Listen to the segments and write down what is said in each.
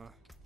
Huh.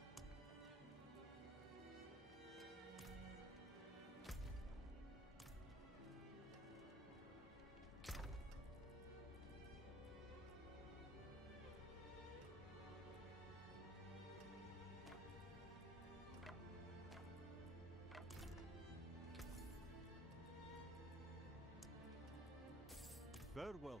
Farewell,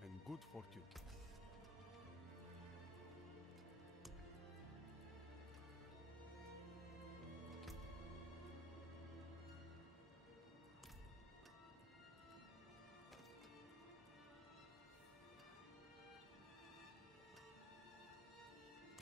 and good fortune.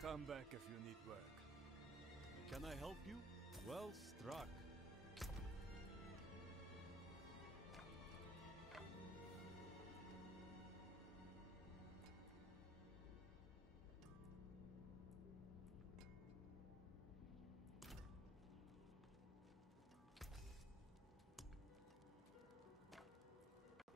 Come back if you need work. Can I help you? Well struck.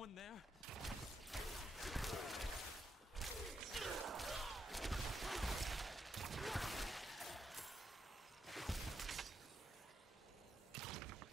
Someone there?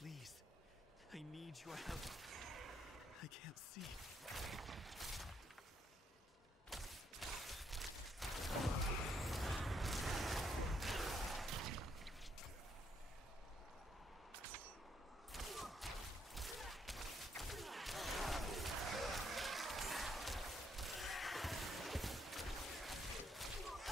Please, I need your help.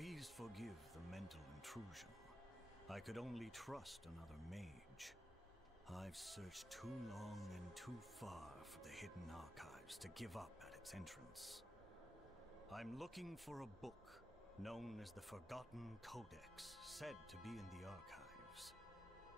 Please forgive the mental intrusion. I could only trust another mage. I've searched too long and too far for the hidden archives to give up at its entrance. I'm looking for a book known as the Forgotten Codex, said to be in the archives.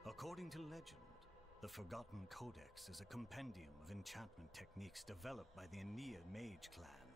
According to legend, the Forgotten Codex is a compendium of enchantment techniques developed by the Ennead mage clan.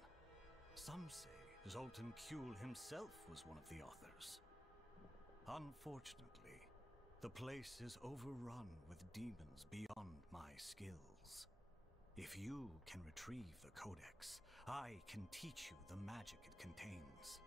Some say Zoltun Kulle himself was one of the authors. Unfortunately, the place is overrun with demons beyond my skills. If you can retrieve the Codex, I can teach you the magic it contains.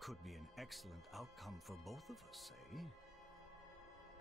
Could be an excellent outcome for both of us, eh?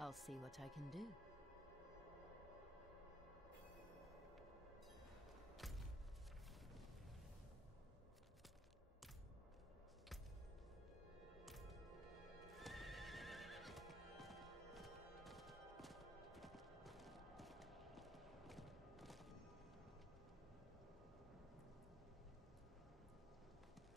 I'll see what I can do.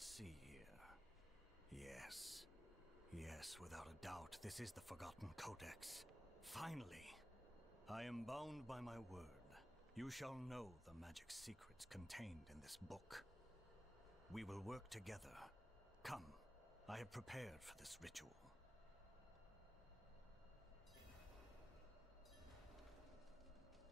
Let's see here. Yes. Yes, without a doubt, this is the Forgotten Codex. Finally! I am bound by my word. You shall know the magic secrets contained in this book. We will work together. Come, I have prepared for this ritual.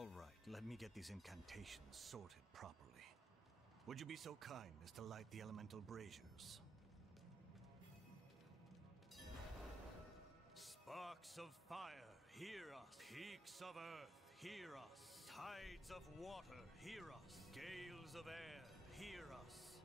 All right, let me get these incantations sorted properly. Would you be so kind as to light the elemental braziers? Sparks of fire, hear us. Peaks of earth, hear us. Tides of water, hear us. Gales of air, hear us.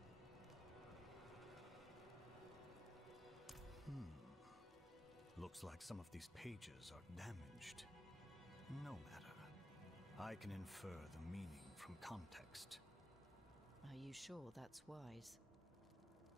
Hmm. Looks like some of these pages are damaged. No matter. I can infer the meaning from context. Are you sure that's wise?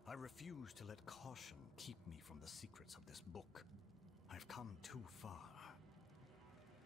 I refuse to let caution keep me from the secrets of this book. I've come too far.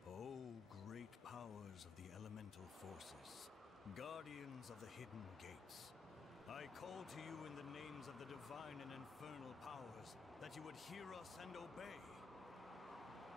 Oh, great powers of the elemental forces, guardians of the hidden gates. I call to you in the names of the divine and infernal powers that you would hear us and obey.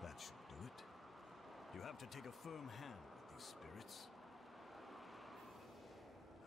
That should do it. You have to take a firm hand these spirits.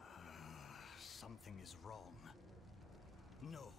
Ah, something is wrong. No.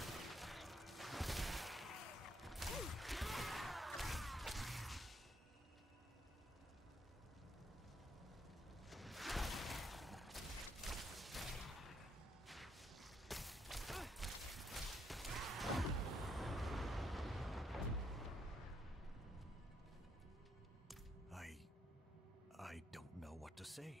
Say.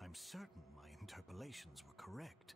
I'm certain my interpolations were correct.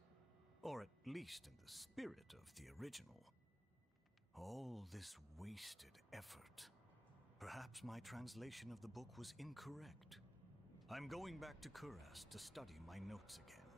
Or at least in the spirit of the original. All this wasted effort. Perhaps my translation of the book was incorrect. I'm going back to Kurast to study my notes again.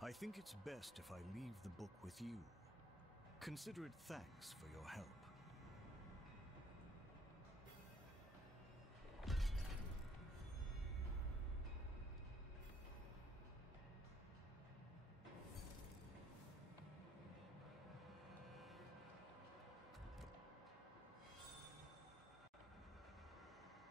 I think it's best if I leave the book with you. Consider it thanks for your help.